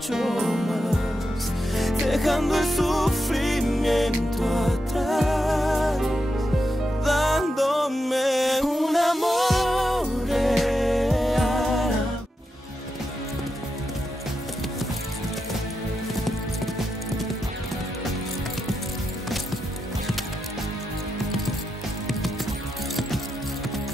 mucho más, dejando el sufrimiento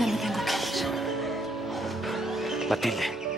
Ya me tengo que ir. Matilde.